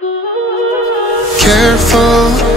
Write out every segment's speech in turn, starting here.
Careful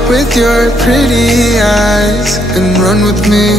with your pretty eyes and run with me.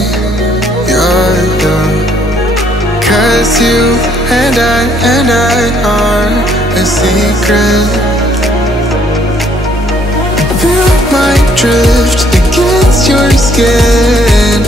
Yeah, yeah. Cause you and I and I are a secret. Feel my drift against your skin.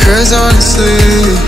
Cause honestly,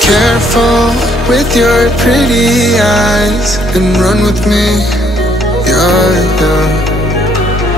Careful with your pretty eyes and run with me. Yeah, yeah.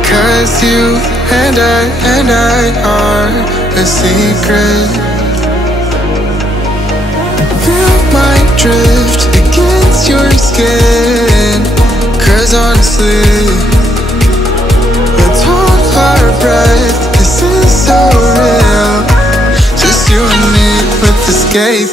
Cause you and I and I are a secret. Feel my drift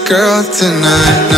girl tonight.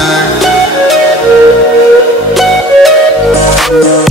Night.